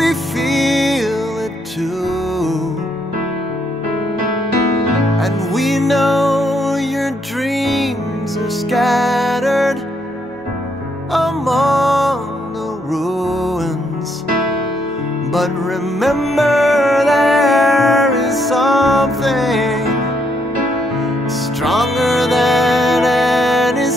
we feel it too. And we know your dreams are scattered among the ruins. But remember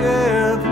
friendship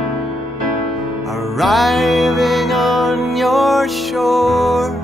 arriving on your shore,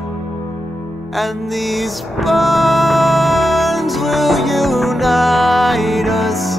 and these bonds will unite us.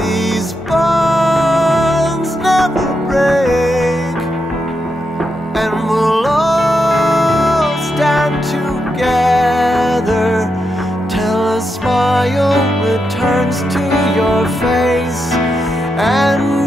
These bonds never break, and we'll all stand together. Till a smile returns to your face. And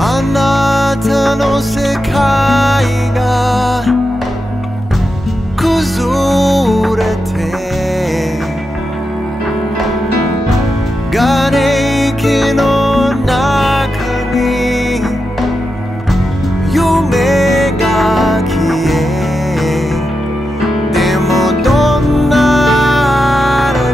あなたの世界が